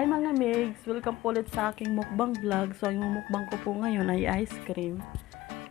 Hi mga migs! Welcome po ulit sa aking mukbang vlog. So, ang mukbang ko po ngayon ay ice cream.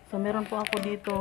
So, meron po ako dito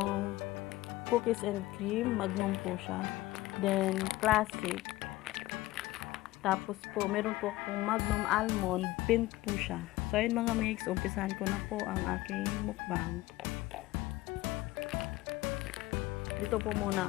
cookies and cream. Magnum po siya. Then, classic. Tapos po, meron po akong magnum almond. Pink po siya. So, ayun mga migs, umpisahan ko na po ang aking mukbang. Dito po muna.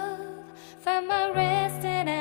Find my rest in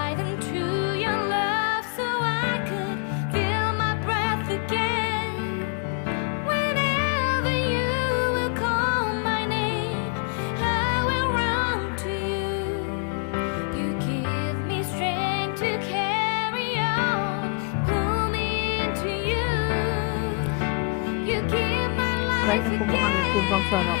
sobrang sarap.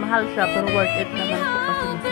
Mahal siya pero worth it naman po kasi masarap.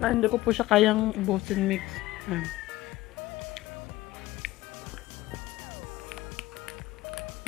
Ah, hindi ko po siya kayang ubusin mix. Ayan.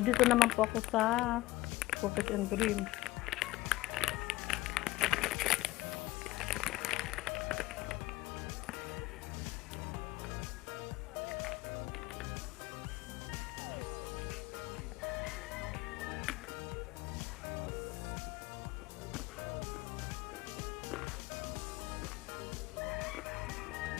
Dito naman po ako sa cookies and cream.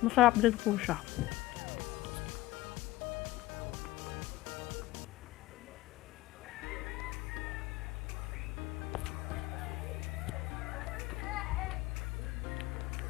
Masarap din po siya.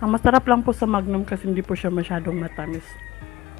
Ang masarap lang po sa Magnum kasi hindi po siya masyadong matamis.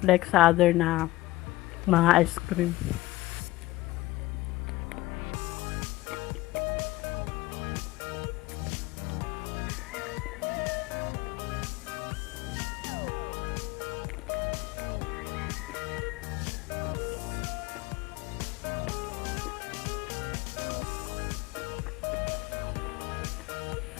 Like sa other na mga ice cream.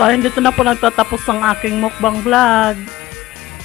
So, ayun, dito na po nagtatapos ang aking mukbang vlog.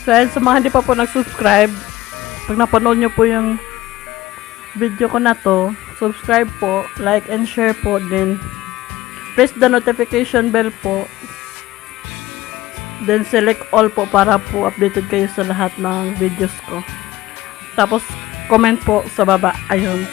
So, ayun, sa mga hindi pa po nag-subscribe, pag napanood nyo po yung video ko na to, subscribe po, like and share po, then press the notification bell po, then select all po para po updated kayo sa lahat ng videos ko. Tapos, comment po sa baba. Ayun.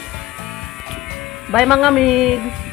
Bye mga migs!